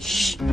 Shh.